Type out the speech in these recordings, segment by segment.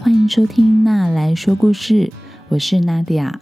欢迎收听娜来说故事，我是娜迪亚。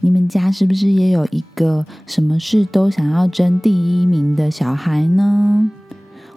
你们家是不是也有一个什么事都想要争第一名的小孩呢？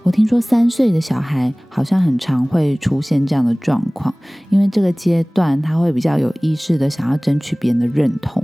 我听说三岁的小孩好像很常会出现这样的状况，因为这个阶段他会比较有意识的想要争取别人的认同。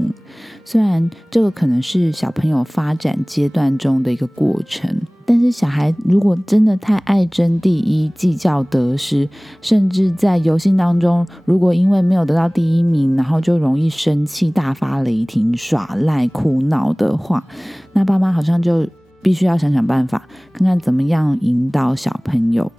虽然这个可能是小朋友发展阶段中的一个过程，但是小孩如果真的太爱争第一、计较得失，甚至在游戏当中，如果因为没有得到第一名，然后就容易生气、大发雷霆、耍赖、哭闹的话，那爸妈好像就。必须要想想办法，看看怎么样引导小朋友。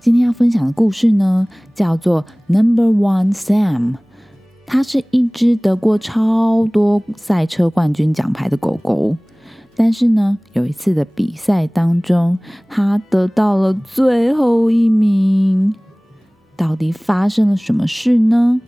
今天要分享的故事呢，叫做《Number One Sam》。它是一只得过超多赛车冠军奖牌的狗狗，但是呢，有一次的比赛当中，他得到了最后一名。到底发生了什么事呢？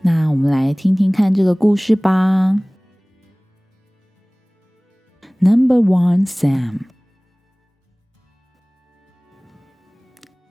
那我们来听听看这个故事吧。Number one, Sam.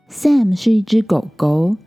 Sam 是一只狗狗，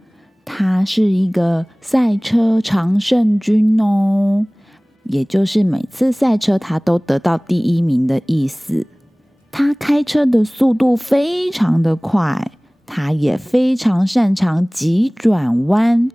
它是一个赛车常胜军哦，也就是每次赛车他都得到第一名的意思。他开车的速度非常的快，他也非常擅长急转弯，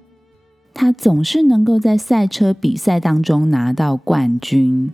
他总是能够在赛车比赛当中拿到冠军。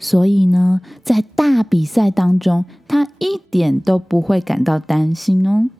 所以呢，在大比赛当中，他一点都不会感到担心哦。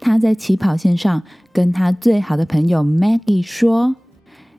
他在起跑线上跟他最好的朋友 Maggie 说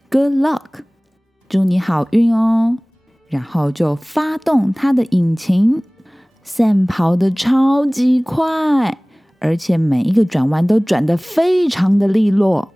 ：“Good luck，祝你好运哦。”然后就发动它的引擎。Sam 跑得超级快，而且每一个转弯都转得非常的利落。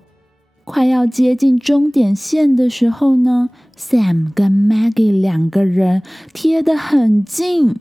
快要接近终点线的时候呢，Sam 跟 Maggie 两个人贴得很近，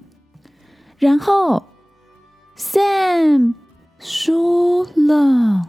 然后 Sam 输了。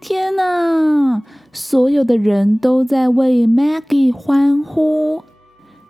天哪！所有的人都在为 Maggie 欢呼，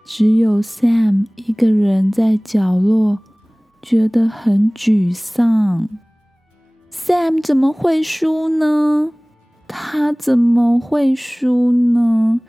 只有 Sam 一个人在角落觉得很沮丧。Sam 怎么会输呢？他怎么会输呢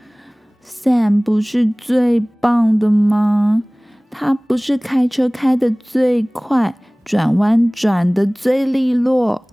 ？Sam 不是最棒的吗？他不是开车开的最快，转弯转的最利落，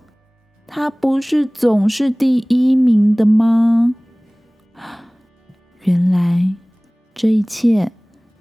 他不是总是第一名的吗？原来这一切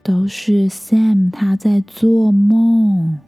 都是 Sam 他在做梦，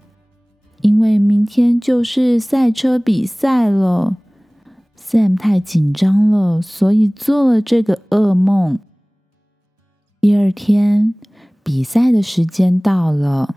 因为明天就是赛车比赛了。Sam 太紧张了，所以做了这个噩梦。第二天，比赛的时间到了，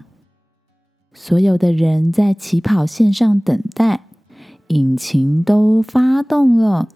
所有的人在起跑线上等待，引擎都发动了，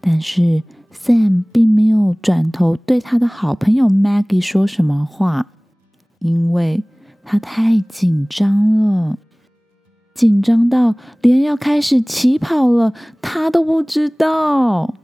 但是 Sam 并没有转头对他的好朋友 Maggie 说什么话，因为他太紧张了。紧张到连要开始起跑了，他都不知道。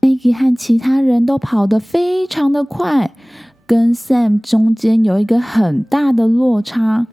Maggie 和其他人都跑得非常的快，跟 Sam 中间有一个很大的落差。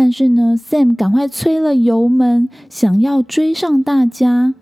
但是呢，Sam 赶快催了油门，想要追上大家。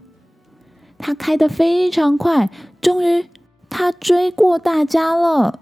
他开得非常快，终于他追过大家了。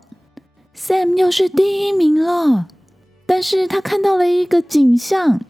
Sam 又是第一名了。但是他看到了一个景象。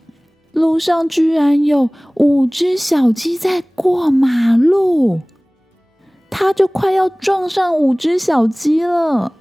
路上居然有五只小鸡在过马路，他就快要撞上五只小鸡了。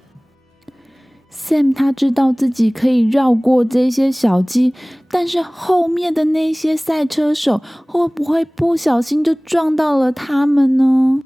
Sam 他知道自己可以绕过这些小鸡，但是后面的那些赛车手会不会不小心就撞到了他们呢？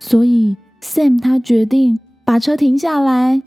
所以 Sam 他决定把车停下来，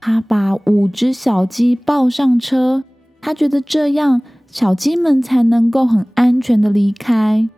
他把五只小鸡抱上车，他觉得这样。小鸡们才能够很安全的离开。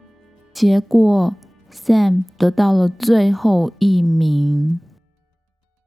结果，Sam 得到了最后一名。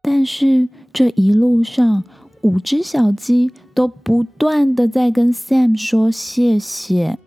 但是这一路上，五只小鸡都不断的在跟 Sam 说谢谢。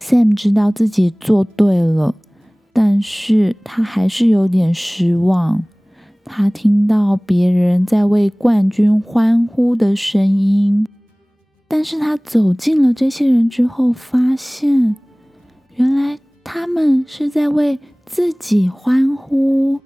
Sam 知道自己做对了，但是他还是有点失望。他听到别人在为冠军欢呼的声音。但是他走进了这些人之后，发现原来他们是在为自己欢呼。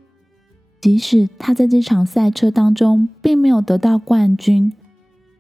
即使他在这场赛车当中并没有得到冠军，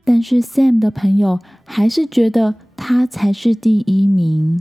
但是 Sam 的朋友还是觉得他才是第一名。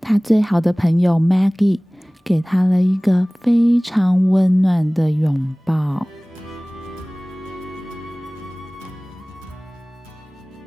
他最好的朋友 Maggie 给他了一个非常温暖的拥抱。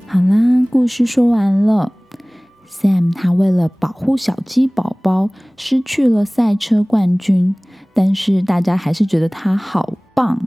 好啦，故事说完了。Sam 他为了保护小鸡宝宝，失去了赛车冠军，但是大家还是觉得他好棒。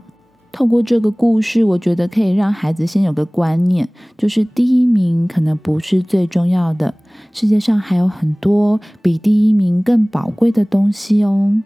透过这个故事，我觉得可以让孩子先有个观念，就是第一名可能不是最重要的，世界上还有很多比第一名更宝贵的东西哦。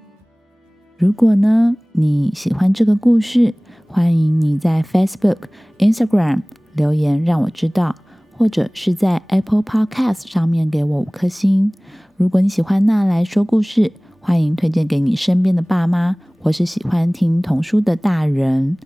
如果呢你喜欢这个故事，欢迎你在 Facebook、Instagram 留言让我知道。或者是在 Apple Podcast 上面给我五颗星。如果你喜欢那来说故事，欢迎推荐给你身边的爸妈，或是喜欢听童书的大人。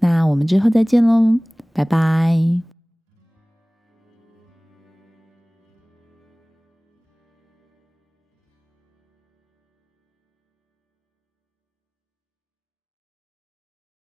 那我们之后再见喽，拜拜。